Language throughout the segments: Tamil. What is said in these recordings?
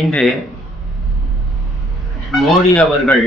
இன்று மோடி அவர்கள்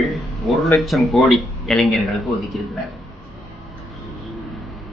ஒரு லட்சம் கோடி இளைஞர்களுக்கு ஒதுக்கியிருக்கிறார்.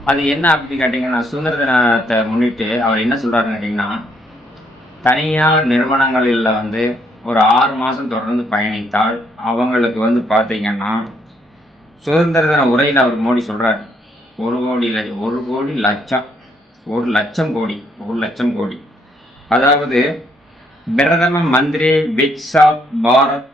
அது என்ன அப்படின்னு கேட்டிங்கன்னா சுதந்திர தினத்தை முன்னிட்டு அவர் என்ன சொல்கிறாருன்னு கேட்டிங்கன்னா தனியார் நிறுவனங்களில் வந்து ஒரு ஆறு மாதம் தொடர்ந்து பயணித்தால் அவங்களுக்கு வந்து பார்த்திங்கன்னா சுதந்திர தின உரையில் அவர் மோடி சொல்கிறார் ஒரு கோடி ஒரு கோடி லட்சம் ஒரு லட்சம் கோடி ஒரு லட்சம் கோடி. அதாவது பிரதம மந்திரி விக்ஸா பாரத்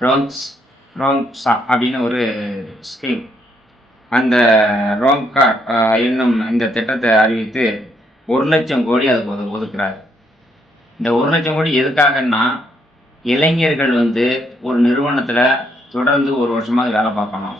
ரோம்ஸ் ரோங்ஸா அப்படின்னு ஒரு ஸ்கீம் அந்த ரோம்கார் என்னும் இந்த திட்டத்தை அறிவித்து ஒரு லட்சம் கோடி அதுக்கு ஒது ஒதுக்குறாரு. இந்த ஒரு லட்சம் கோடி எதுக்காகன்னா இளைஞர்கள் வந்து ஒரு நிறுவனத்தில் தொடர்ந்து ஒரு வருஷமாக வேலை பார்க்கணும்.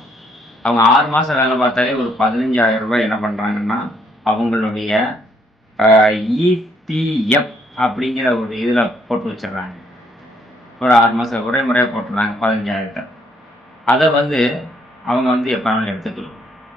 அவங்க ஆறு மாதம் வேலை பார்த்தாலே ஒரு பதினஞ்சாயிரம் ரூபாய் என்ன பண்ணுறாங்கன்னா அவங்களுடைய இபிஎஃப் அப்படிங்கிற ஒரு இதில் போட்டு வச்சிடுறாங்க. ஒரு ஆறு மாதம் ஒரே முறையாக போட்டுடுறாங்க பதினஞ்சாயிரத்தை. அதை வந்து அவங்க வந்து எப்போ வேணாலும் எடுத்துக்கலாம்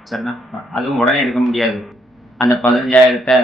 சரிண்ணா? அதுவும் உடனே எடுக்க முடியாது. அந்த பதினஞ்சாயிரத்தை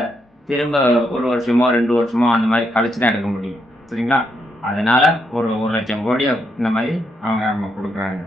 திரும்ப ஒரு வருஷமோ ரெண்டு வருஷமோ அந்த மாதிரி கழிச்சு தான் எடுக்க முடியும். சரிங்களா? அதனால் ஒரு ஒரு லட்சம் கோடியை இந்த மாதிரி அவங்க நம்ம கொடுக்குறாங்க.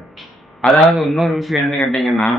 அதாவது இன்னொரு விஷயம் என்ன கேட்டிங்கன்னா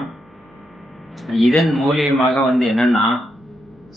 இதன் மூலியமாக வந்து என்னென்னா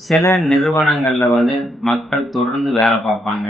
சில நிறுவனங்களில் வந்து மக்கள் தொடர்ந்து வேலை பார்ப்பாங்க.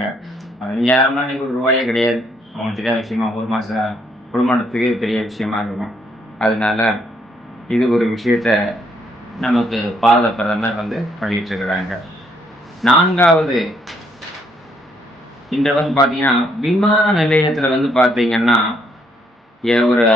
பதினஞ்சாயிரம்னா இன்னைக்கு ஒரு ரூபாயே கிடையாது. அவங்களுக்கு தெரியாத விஷயமா ஒரு மாதம் குடும்பத்துக்கு பெரிய விஷயமா இருக்கும். அதனால இது ஒரு விஷயத்த நமக்கு பாரத பிரதமர் வந்து வெளியிட்டிருக்கிறாங்க நான்காவது இந்த வந்து பார்த்தீங்கன்னா விமான நிலையத்தில் வந்து பார்த்தீங்கன்னா ஒரு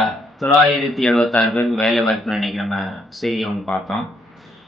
தொள்ளாயிரத்தி எழுபத்தாறு பேருக்கு வேலை வாய்ப்பு நினைக்கிற செய்தி ஒன்று பார்த்தோம்.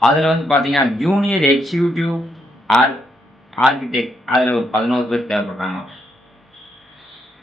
அதில் வந்து பார்த்தீங்கன்னா ஜூனியர் எக்ஸிக்யூட்டிவ் ஆர் ஆர்கிடெக்ட் அதில் ஒரு பதினோரு பேர் தேவைப்படுறாங்க.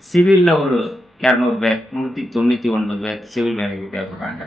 சிவிலில் ஒரு இரநூறு பேர் நூற்றி தொண்ணூற்றி ஒன்பது பேர் சிவில் வேலைக்கு தேவைப்படுறாங்க.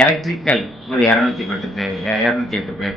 எலக்ட்ரிக்கல் ஒரு இரநூத்தி எட்டு பேர் இரநூத்தி எட்டு பேர்.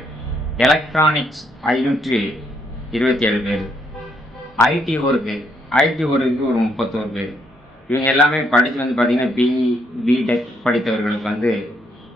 எலக்ட்ரானிக்ஸ் ஐநூற்றி இருபத்தி ஏழு பேர் ஐடி ஒர்க்கு ஐடி ஒர்க்கு ஒரு முப்பத்தோரு பேர். இவங்க எல்லாமே படித்து வந்து பார்த்திங்கன்னா பிஇ பிடெக் படித்தவர்களுக்கு வந்து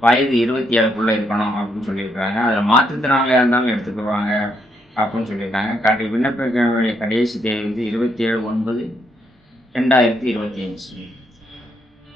வயது இருபத்தி ஏழுக்குள்ளே இருக்கணும் அப்படின்னு சொல்லியிருக்காங்க. அதில் மாற்றுத்திறனாளியாக இருந்தாலும் எடுத்துக்குவாங்க அப்படின்னு சொல்லியிருக்காங்க. கடை விண்ணப்பிக்க கடைசி தேதி வந்து இருபத்தி ஏழு ஒன்பது ரெண்டாயிரத்தி இருபத்தி அஞ்சு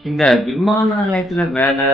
இந்த விமான நிலையத்தில் வேலை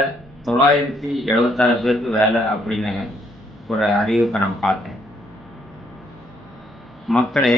தொள்ளாயிரத்தி எழுபத்தாறு பேருக்கு வேலை அப்படின்னு ஒரு அறிவிப்பை நான் பார்த்தேன். மக்களே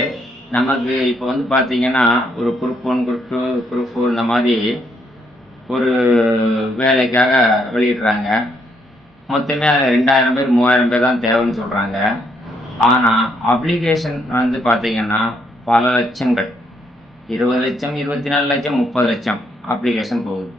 நமக்கு இப்போ வந்து பார்த்தீங்கன்னா ஒரு group one group two group four இந்த மாதிரி ஒரு வேலைக்காக வெளியிடுறாங்க. மொத்தமே ரெண்டாயிரம் பேர் மூவாயிரம் பேர் தான் தேவைன்னு சொல்கிறாங்க ஆனால் அப்ளிகேஷன் வந்து பார்த்தீங்கன்னா பல லட்சங்கள். இருபது லட்சம் இருபத்தி நாலு லட்சம் முப்பது லட்சம் அப்ளிகேஷன் போகுது.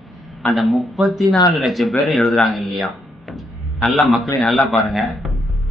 அந்த முப்பத்தி நாலு லட்சம் பேர் எழுதுகிறாங்க இல்லையா? நல்லா மக்களை நல்லா பாருங்கள்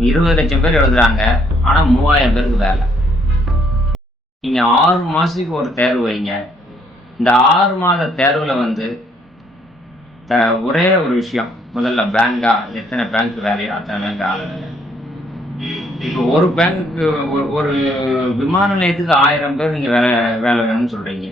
இருபது லட்சம் பேர் எழுதுறாங்க. ஆனால் மூவாயிரம் பேருக்கு வேலை. நீங்கள் ஆறு மாதத்துக்கு ஒரு தேர்வு வைங்க. இந்த ஆறு மாத தேர்வில் வந்து ஒரே ஒரு விஷயம். முதல்ல பேங்கா எத்தனை பேங்க் வேலையோ அத்தனை பேங்க் ஆளுங்க இப்போ ஒரு பேங்க்குக்கு ஒரு ஒரு விமான நிலையத்துக்கு ஆயிரம் பேர் நீங்கள் வேலை வேலை வேணும்னு சொல்கிறீங்க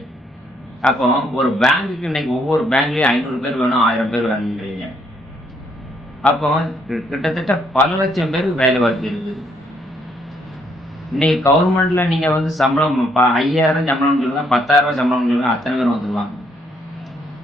அப்போ ஒரு பேங்க்குக்கு இன்னைக்கு ஒவ்வொரு பேங்க்லேயும் ஐநூறு பேர் வேணும் ஆயிரம் பேர் வேணுங்கிறீங்க அப்போ கிட்டத்தட்ட பல லட்சம் பேருக்கு வேலை வாய்ப்பு இருக்குது. இன்னைக்கு கவர்மெண்ட்டில் நீங்கள் வந்து சம்பளம் ப ஐயாயிரம் சம்பளம் சொல்லுங்க பத்தாயிரம் சம்பளம் சொல்லுங்க அத்தனை பேர் வந்துடுவாங்க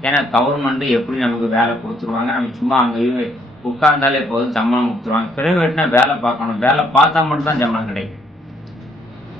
ஏன்னா கவர்மெண்ட்டு எப்படி நமக்கு வேலை கொடுத்துருவாங்க? நம்ம சும்மா அங்கே உட்கார்ந்தாலே போதும் சம்பளம் கொடுத்துருவாங்க. ப்ரைவேட்னா வேலை பார்க்கணும். வேலை பார்த்தா மட்டும்தான் சம்பளம் கிடைக்கும்.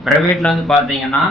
ப்ரைவேட்டில் வந்து பார்த்தீங்கன்னா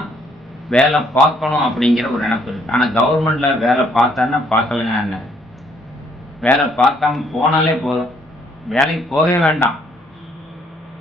வேலை பார்க்கணும் அப்படிங்கிற ஒரு நினப்பு இருக்குது ஆனால் கவர்மெண்ட்டில் வேலை பார்த்தான்னா பார்க்கலன்னா என்ன? வேலை பார்க்காம போனாலே போதும். வேலைக்கு போகவே வேண்டாம்.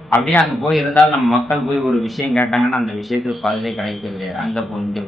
அப்படியே அங்கே போய் இருந்தாலும் நம்ம மக்கள் போய் ஒரு விஷயம் கேட்டாங்கன்னா அந்த விஷயத்துக்கு பதிலே கிடைக்கிறது கிடையாது. அங்கே போய் இங்கே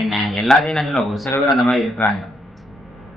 என்ன எல்லாத்தையும் நான் சொல்ல ஒரு சில பேர் அந்த மாதிரி இருக்கிறாங்க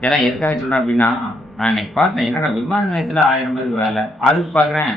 ஏன்னா எதுக்காக சொல்கிறேன் அப்படின்னா நான் இன்னைக்கு பார்த்தேன் என்னடா விமான நிலையத்தில் ஆயிரம் பேர் வேலை. அதுக்கு பார்க்குறேன்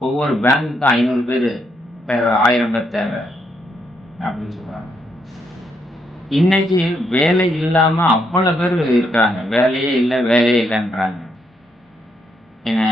ஒவ்வொரு பேங்க்குக்கும் ஐநூறு பேர் தேவை ஆயிரம் பேர் தேவை அப்படின்னு சொல்கிறாங்க இன்னைக்கு வேலை இல்லாமல் அவ்வளோ பேர் இருக்கிறாங்க வேலையே இல்லை வேலையே இல்லைன்றாங்க. என்ன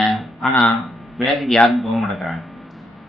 ஆனால் வேலைக்கு யாரும் போக மாட்டேங்கிறாங்க.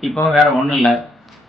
இப்போ வேறு ஒன்றும் இல்லை.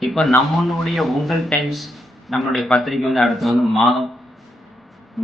இப்போ நம்மளுடைய உங்கள் டைம்ஸ் நம்மளுடைய பத்திரிக்கை வந்து அடுத்து வந்து மாதம்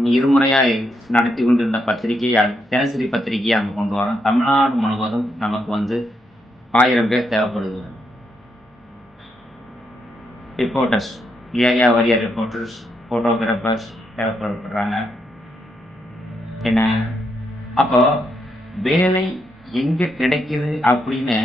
இருமுறையாக நடத்தி கொண்டிருந்த பத்திரிகை அடுத்து தினசரி பத்திரிகையை அங்கே கொண்டு வரோம். தமிழ்நாடு முழுவதும் நமக்கு வந்து ஆயிரம் பேர் தேவைப்படுது. ரிப்போர்ட்டர்ஸ் ஏரியா வரிய ரிப்போர்ட்டர்ஸ் ஃபோட்டோகிராஃபர்ஸ் தேவைப்படுறாங்க. என்ன? அப்போ வேலை எங்கே கிடைக்குது அப்படின்னு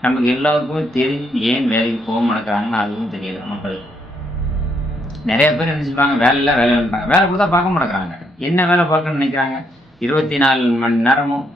நமக்கு எல்லாருக்குமே தெரிஞ்சு ஏன் வேலைக்கு போக மாட்டேங்கிறாங்கன்னு அதுவும் தெரியல மக்களுக்கு நிறைய பேர் நினச்சிப்பாங்க வேலை இல்லை வேலை இல்லைன்றாங்க வேலை கொடுத்தா பார்க்க மாட்டேங்கிறாங்க என்ன வேலை பார்க்கணும்னு நினைக்கிறாங்க? இருபத்தி நாலு மணி நேரமும்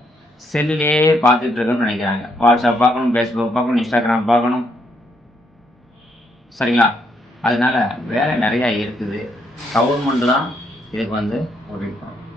செல்லே பார்த்துட்டு இருக்கணும்னு நினைக்கிறாங்க. வாட்ஸ்அப் பார்க்கணும் ஃபேஸ்புக் பார்க்கணும் இன்ஸ்டாகிராம் பார்க்கணும். சரிங்களா? அதனால வேலை நிறையா இருக்குது. கவர்மெண்ட் தான் இதுக்கு வந்து உதவி பண்ணணும்.